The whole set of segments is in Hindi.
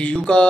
डीयू का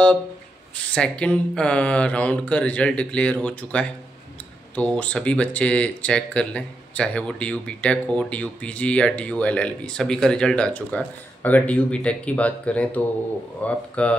सेकंड राउंड का रिज़ल्ट डिक्लेयर हो चुका है तो सभी बच्चे चेक कर लें, चाहे वो डी यू बी टेक हो डी यू पी जी या D U L L B सभी का रिज़ल्ट आ चुका है। अगर डी यू बी टेक की बात करें तो आपका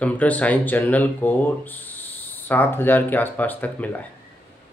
कंप्यूटर साइंस जर्नल को सात हज़ार के आसपास तक मिला है।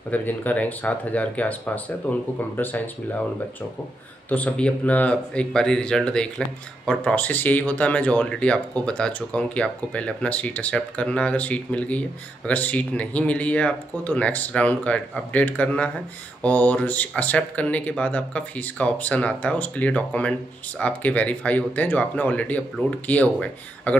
मतलब जिनका रैंक सात हज़ार के आसपास है तो उनको कंप्यूटर साइंस मिला उन बच्चों को। तो सभी अपना एक बारी रिज़ल्ट देख लें। और प्रोसेस यही होता है, मैं जो ऑलरेडी आपको बता चुका हूँ कि आपको पहले अपना सीट एक्सेप्ट करना अगर सीट मिल गई है। अगर सीट नहीं मिली है आपको तो नेक्स्ट राउंड का अपडेट करना है। और एक्सेप्ट करने के बाद आपका फ़ीस का ऑप्शन आता है, उसके लिए डॉक्यूमेंट्स आपके वेरीफाई होते हैं, जो आपने ऑलरेडी अपलोड किए हुए हैं। अगर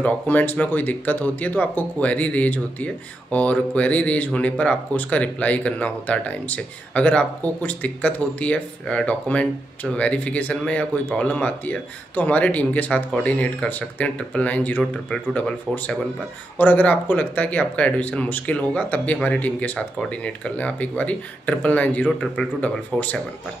डॉक्यूमेंट्स में कोई दिक्कत होती है तो आपको क्वेरी रेज होती है। और क्वेरी रेज होने पर आपको उसका रिप्लाई करना होता टाइम से। अगर आपको कुछ दिक्कत होती है डॉक्यूमेंट वेरिफिकेशन में या कोई प्रॉब्लम आती है तो हमारे टीम के साथ कोऑर्डिनेट कर सकते हैं triple nine zero triple two double four seven पर। और अगर आपको लगता है कि आपका एडमिशन मुश्किल होगा, तब भी हमारी टीम के साथ कोऑर्डिनेट कर लें आप एक बारी triple nine zero triple two double four seven पर।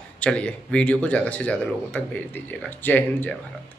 चलिए वीडियो को ज़्यादा से ज़्यादा लोगों तक भेज दीजिएगा। जय हिंद, जय भारत।